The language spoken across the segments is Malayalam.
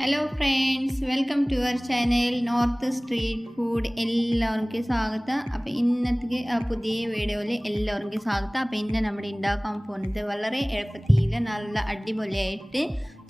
Hello friends welcome to our channel north street food എല്ലാവർക്കും സ്വാഗതം. അപ്പോൾ ഇന്നത്തെ പുതിയ വീഡിയോയിൽ എല്ലാവർക്കും സ്വാഗതം. അപ്പോൾ ഇന്ന് നമ്മൾ ഉണ്ടാക്കാൻ പോകുന്നത് വളരെ എളുപ്പത്തിൽ നല്ല അടിപൊളിയായിട്ട്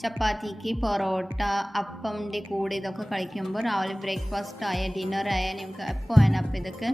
ചപ്പാത്തിക്ക് പൊറോട്ട അപ്പമിന്റെ കൂടെ ഇതൊക്കെ കഴിക്കുമ്പോൾ രാവിലെ ബ്രേക്ക്ഫാസ്റ്റ് ആയ ഡിന്നർ ആയ നമുക്ക് എപ്പോൾ വേണം അപ്പോൾ ഇതൊക്കെ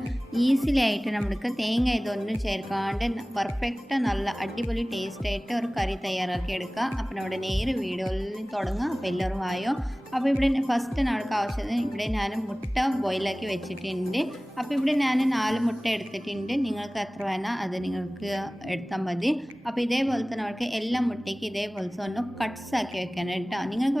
ഈസിലി ആയിട്ട് നമുക്ക് തേങ്ങ ഇതൊന്നും ചേർക്കാണ്ട് പെർഫെക്റ്റ് നല്ല അടിപൊളി ടേസ്റ്റ് ആയിട്ട് ഒരു കറി തയ്യാറാക്കി എടുക്കുക. അപ്പോൾ നമ്മുടെ നേരെ വീഡിയോയിൽ തുടങ്ങുക. അപ്പോൾ എല്ലാവരും ആയോ അപ്പോൾ ഇവിടെ ഫസ്റ്റ് നമുക്ക് ആവശ്യത്തിന് ഇവിടെ ഞാൻ മുട്ട ബോയിലാക്കി വെച്ചിട്ടുണ്ട്. അപ്പോൾ ഇവിടെ ഞാൻ നാല് മുട്ട എടുത്തിട്ടുണ്ട്. നിങ്ങൾക്ക് എത്ര വേണം അത് നിങ്ങൾക്ക് എടുത്താൽ മതി. അപ്പോൾ ഇതേപോലത്തെ നമുക്ക് എല്ലാ മുട്ടയ്ക്ക് ഇതേപോലത്തെ ഒന്ന് കട്ട്സ് ആക്കി വെക്കണം കേട്ടോ നിങ്ങൾക്ക്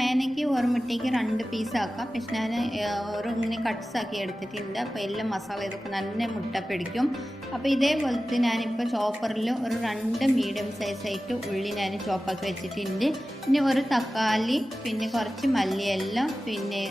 വേണമെങ്കിൽ ഒരു മുട്ടയ്ക്ക് രണ്ട് പീസ് ആക്കാം. പക്ഷെ ഞാൻ ഒരു ഇങ്ങനെ കട്ട്സ് ആക്കി എടുത്തിട്ടുണ്ട്. അപ്പോൾ എല്ലാം മസാല ഇതൊക്കെ നല്ല മുട്ട പിടിക്കും. അപ്പോൾ ഇതേപോലത്തെ ഞാനിപ്പോൾ ചോപ്പറിൽ ഒരു രണ്ട് മീഡിയം സൈസായിട്ട് ഉള്ളി ഞാൻ ചോപ്പാക്കി വെച്ചിട്ടുണ്ട്. പിന്നെ ഒരു തക്കാളി പിന്നെ കുറച്ച് മല്ലിയെല്ലാം പിന്നെ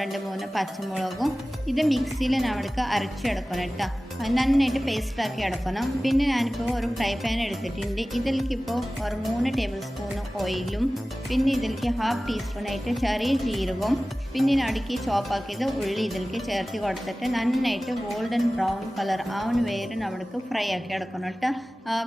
രണ്ട് മൂന്ന് പച്ചമുളകും. ഇത് മിക്സിയിൽ നമ്മൾക്ക് അരച്ചെടുക്കണം കേട്ടോ. നന്നായിട്ട് പേസ്റ്റാക്കി അടക്കണം. പിന്നെ ഞാനിപ്പോൾ ഒരു ഫ്രൈ പാൻ എടുത്തിട്ടുണ്ട്. ഇതിലേക്കിപ്പോൾ ഒരു മൂന്ന് ടേബിൾ സ്പൂൺ ഓയിലും പിന്നെ ഇതിലേക്ക് ഹാഫ് ടീസ്പൂണായിട്ട് ചെറിയ ജീരകവും പിന്നെ അടുക്കി ചോപ്പാക്കിയത് ഉള്ളി ഇതിലേക്ക് ചേർത്ത് കൊടുത്തിട്ട് നന്നായിട്ട് ഗോൾഡൻ ബ്രൗൺ കളർ ആവുന്ന വേറെ നമ്മൾക്ക് ഫ്രൈ ആക്കി എടുക്കണം കേട്ടോ.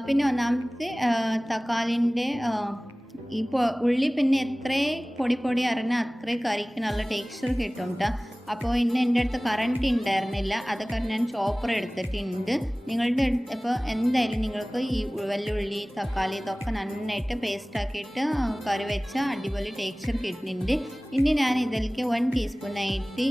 പിന്നെ ഒന്നാമത്തെ തക്കാളിന്റെ പൊ- ഉള്ളി പിന്നെ എത്ര പൊടി പൊടി അറിഞ്ഞാൽ അത്രയും കറിക്ക് നല്ല ടെക്സ്ചർ കിട്ടും കേട്ടോ. അപ്പോൾ ഇന്ന് എന്റെ അടുത്ത് കറണ്ട് ഉണ്ടായിരുന്നില്ല അതൊക്കെ ഞാൻ ചോപ്പർ എടുത്തിട്ടുണ്ട്. നിങ്ങളുടെ അടുത്ത് ഇപ്പോൾ എന്തായാലും നിങ്ങൾക്ക് ഈ വെല്ലുള്ളി തക്കാളി ഇതൊക്കെ നന്നായിട്ട് പേസ്റ്റ് ആക്കിയിട്ട് കറി വെച്ച അടിപൊളി ടെക്സ്ചർ കിട്ടുന്നുണ്ട്. ഇനി ഞാൻ ഇതിലേക്ക് വൺ ടീസ്പൂണായിട്ട്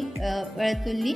വെളുത്തുള്ളി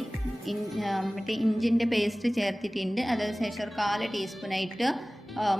മറ്റേ ഇഞ്ചിന്റെ പേസ്റ്റ് ചേർത്തിട്ടുണ്ട്. അതിനുശേഷം ഒരു കാൽ ടീസ്പൂണായിട്ട്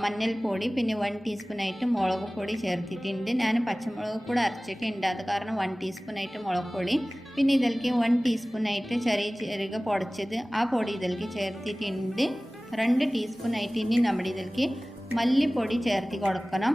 മഞ്ഞൾപ്പൊടി പിന്നെ വൺ ടീസ്പൂണായിട്ട് മുളക് പൊടി ചേർത്തിട്ടുണ്ട്. ഞാൻ പച്ചമുളക് കൂടെ അരച്ചിട്ടുണ്ട്. അത് കാരണം വൺ ടീസ്പൂണായിട്ട് മുളക് പൊടി. പിന്നെ ഇതിലേക്ക് വൺ ടീസ്പൂണായിട്ട് ചെറിയ ചെറുക പൊടിച്ചത് ആ പൊടി ഇതിലേക്ക് ചേർത്തിട്ടുണ്ട്. രണ്ട് ടീസ്പൂണായിട്ട് ഇനി നമ്മുടെ ഇതിലേക്ക് മല്ലിപ്പൊടി ചേർത്തി കൊടുക്കണം.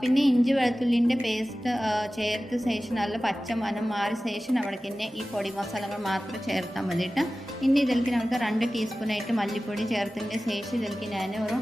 പിന്നെ ഇഞ്ചി വെളുത്തുള്ളിന്റെ പേസ്റ്റ് ചേർത്ത ശേഷം നല്ല പച്ച മനം മാറിയ ശേഷം നമ്മൾക്ക് പിന്നെ ഈ പൊടി മസാലകൾ മാത്രം ചേർത്താൽ മതി കേട്ടോ. ഇനി ഇതിലേക്ക് നമുക്ക് രണ്ട് ടീസ്പൂണായിട്ട് മല്ലിപ്പൊടി ചേർത്തതിന്റെ ശേഷം ഇതിലേക്ക് ഞാൻ ഒരു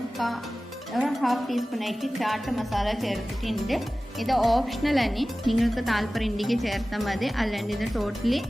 ഒരു ഹാഫ് ടീസ്പൂണായിട്ട് ചാട്ട് മസാല ചേർത്തിട്ടുണ്ട്. ഇത് ഓപ്ഷണൽ ആണ്. നിങ്ങൾക്ക് താല്പര്യം ഉണ്ടെങ്കിൽ ചേർത്താൽ മതി. അല്ലാണ്ട് ഇത് ടോട്ടലി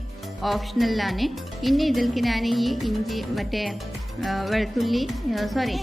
ഓപ്ഷണലാണ് ഇനി ഇതിൽക്ക് ഞാൻ ഈ ഇഞ്ചി മറ്റേ വെളുത്തുള്ളി സോറി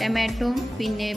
ടൊമാറ്റോ പിന്നെ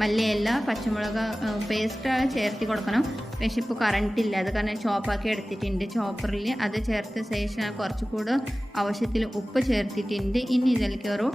മല്ലിയില പച്ചമുളക് പേസ്റ്റ് ചേർത്തി കൊടുക്കണം. പക്ഷെ ഇപ്പോൾ കറണ്ട് ഇല്ല. അത് കാരണം ചോപ്പാക്കി എടുത്തിട്ടുണ്ട്. ചോപ്പറിൽ അത് ചേർത്ത ശേഷം കുറച്ചുകൂടെ ആവശ്യത്തിൽ ഉപ്പ് ചേർത്തിട്ടുണ്ട്. ഇനി ഇതിലേക്ക് ഒരു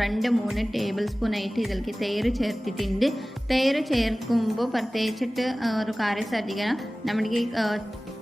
രണ്ട് മൂന്ന് ടേബിൾ സ്പൂൺ ആയിട്ട് ഇതിലേക്ക് തേര് ചേർത്തിട്ടുണ്ട്. തേര് ചേർക്കുമ്പോൾ പ്രത്യേകിച്ചിട്ട് ഒരു കാര്യം ശ്രദ്ധിക്കണം. നമ്മുടെ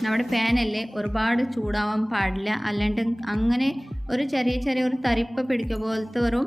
നമ്മുടെ പാനല്ലേ ഒരുപാട് ചൂടാവാൻ പാടില്ല. അല്ലാണ്ട് അങ്ങനെ ഒരു ചെറിയ ചെറിയ ഒരു തരിപ്പ് പിടിക്കുക പോലത്തെ ഒരു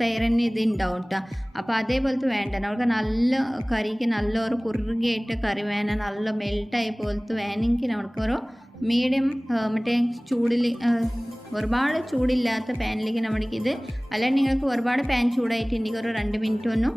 തേരന് ഇത് ഉണ്ടാവും കേട്ടോ അപ്പോൾ അതേപോലത്തെ വേണ്ട. നമുക്ക് നല്ല കറിക്ക് നല്ല ഒരു കുറുകിയായിട്ട് കറി വേണം നല്ല മെൽട്ടായി പോലത്തെ വേണമെങ്കിൽ നമുക്ക് ഒരു മീഡിയം മറ്റേ ചൂടിൽ ഒരുപാട് ചൂടില്ലാത്ത പാനിലേക്ക് നമ്മൾക്ക് അല്ലാണ്ട് നിങ്ങൾക്ക് ഒരുപാട് പാൻ ചൂടായിട്ടുണ്ടെങ്കിൽ ഒരു രണ്ട് മിനിറ്റ് ഒന്നും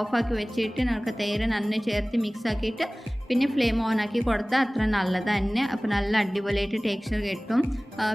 ഓഫാക്കി വെച്ചിട്ട് നമുക്ക് തൈര് നന്നായി ചേർത്ത് മിക്സ് ആക്കിയിട്ട് പിന്നെ ഫ്ലെയിം ഓൺ ആക്കി കൊടുത്താൽ അത്ര നല്ലത് തന്നെ. അപ്പോൾ നല്ല അടിപൊളിയായിട്ട് ടെക്സ്ചർ കിട്ടും.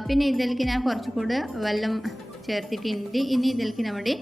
പിന്നെ ഇതിലേക്ക് ഞാൻ കുറച്ചുകൂടെ വെള്ളം ചേർത്തിട്ടുണ്ട്. ഇനി ഇതിലേക്ക് നമ്മുടെ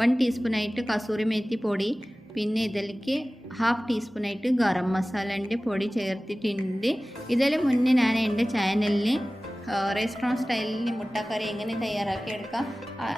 വൺ ടീസ്പൂണായിട്ട് കസൂറി മേത്തി പൊടി പിന്നെ ഇതിലേക്ക് ഹാഫ് ടീസ്പൂണായിട്ട് ഗരം മസാലന്റെ പൊടി ചേർത്തിട്ടുണ്ട്. ഇതിൽ മുന്നേ ഞാൻ എന്റെ ചാനലിൽ റെസ്റ്റോറന്റ് സ്റ്റൈലിൽ മുട്ടക്കറി എങ്ങനെ തയ്യാറാക്കി എടുക്കാം.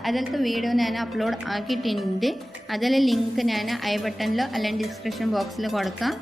അതിലത്തെ വീഡിയോ ഞാൻ അപ്ലോഡ് ആക്കിയിട്ടുണ്ട്. അതിലെ ലിങ്ക് ഞാൻ ഐ ബട്ടണിലോ അല്ലെങ്കിൽ ഡിസ്ക്രിപ്ഷൻ ബോക്സിൽ കൊടുക്കാം.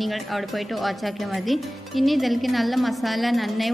നിങ്ങൾ അവിടെ പോയിട്ട് വാച്ച് ആക്കിയാൽ മതി. ഇനി ഇതിലേക്ക് നല്ല മസാല നന്നായി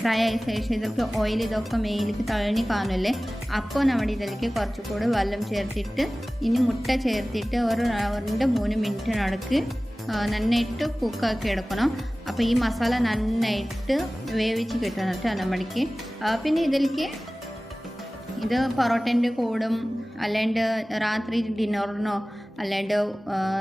ഫ്രൈ ആയ ശേഷം ഇതൊക്കെ ഓയിൽ ഇതൊക്കെ മേലേക്ക് തഴഞ്ഞ് കാണുമല്ലേ അപ്പോൾ നമ്മുടെ ഇതിലേക്ക് കുറച്ചുകൂടി വെള്ളം ചേർത്തിട്ട് ഇനി മുട്ട ചേർത്തിട്ട് ഒരു രണ്ട് മൂന്ന് മിനിറ്റ് നടക്ക്. നന്നായിട്ട് കുക്കാക്കി എടുക്കണം. അപ്പോൾ ഈ മസാല നന്നായിട്ട് വേവിച്ച് കിട്ടണം കേട്ടോ പിന്നെ ഇതിലേക്ക് ഇത് പൊറോട്ടേന്റെ കൂടും അല്ലാണ്ട് രാത്രി ഡിന്നറിനോ അല്ലാണ്ട്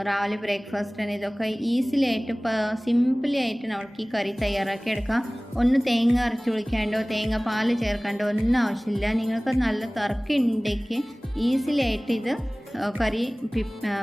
രാവിലെ ബ്രേക്ക്ഫാസ്റ്റിന് ഇതൊക്കെ ഈസിലി ആയിട്ട് ഇപ്പോൾ സിമ്പിളി ആയിട്ട് നമുക്ക് ഈ കറി തയ്യാറാക്കി എടുക്കാം. ഒന്ന് തേങ്ങ അരച്ച് ഒഴിക്കാണ്ടോ തേങ്ങ പാൽ ചേർക്കാണ്ടോ ഒന്നും ആവശ്യമില്ല. നിങ്ങൾക്ക് നല്ല തർക്കുണ്ടെങ്കിൽ ഈസിലി ആയിട്ട് ഇത് കറി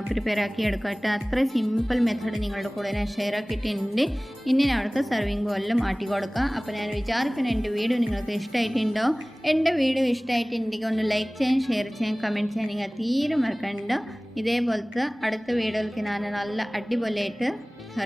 പ്രിപ്പയർ ആക്കി എടുക്കട്ടെ. കേട്ടോ അത്ര സിമ്പിൾ മെത്തേഡ് നിങ്ങളുടെ കൂടെ ഞാൻ ഷെയർ ആക്കിയിട്ടുണ്ട്. ഇനി ഞങ്ങൾക്ക് സെർവിങ് ബോളിൽ മാറ്റി കൊടുക്കാം. അപ്പോൾ ഞാൻ വിചാരിക്കുന്നു എന്റെ വീഡിയോ നിങ്ങൾക്ക് ഇഷ്ടമായിട്ടുണ്ടോ എന്റെ വീഡിയോ ഇഷ്ടമായിട്ടുണ്ടെങ്കിൽ ഒന്ന് ലൈക്ക് ചെയ്യാൻ ഷെയർ ചെയ്യാൻ കമന്റ് ചെയ്യാൻ നിങ്ങൾ തീരെ മറക്കണ്ട. ഇതേപോലത്തെ അടുത്ത വീഡിയോയിലേക്ക് ഞാൻ നല്ല അടിപൊളിയായിട്ട്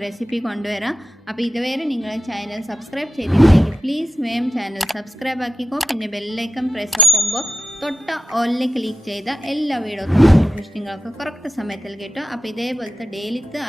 റെസിപ്പി കൊണ്ടുവരാം. അപ്പോൾ ഇതുവരെ നിങ്ങൾ ചാനൽ സബ്സ്ക്രൈബ് ചെയ്തിട്ടുണ്ടെങ്കിൽ പ്ലീസ് വേം ചാനൽ സബ്സ്ക്രൈബ് ആക്കിക്കോ. പിന്നെ ബെല്ലൈക്കൺ പ്രസ് ആക്കുമ്പോൾ തൊട്ട ഓലിൽ ക്ലിക്ക് ചെയ്ത എല്ലാ വീഡിയോസും നോട്ടിഫിക്കേഷൻ നിങ്ങൾക്ക് കറക്റ്റ് സമയത്തിൽ കിട്ടും. അപ്പോൾ ഇതേപോലത്തെ ഡെയിലിത്തെ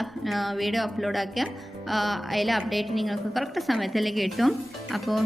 വീഡിയോ അപ്ലോഡ് ആക്കിയ അതിലെ അപ്ഡേറ്റ് നിങ്ങൾക്ക് കറക്റ്റ് സമയത്തിൽ കിട്ടും. അപ്പോൾ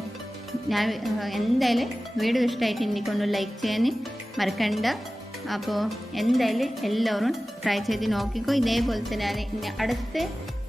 ഞാൻ എന്തായാലും വീഡിയോ ഇഷ്ടമായിട്ട് എനിക്കൊന്ന് ലൈക്ക് ചെയ്യാൻ മറക്കണ്ട. അപ്പോൾ എന്തായാലും എല്ലാവരും ട്രൈ ചെയ്ത് നോക്കിക്കോ. തന്നെ ഞാൻ അടുത്ത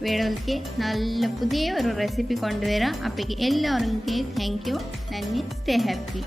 വീഡിയോയിലേക്ക് നല്ല പുതിയ ഒരു റെസിപ്പി കൊണ്ടുവരാം. അപ്പോഴേക്ക് എല്ലാവർക്കും താങ്ക് യു നന്ദി. Stay happy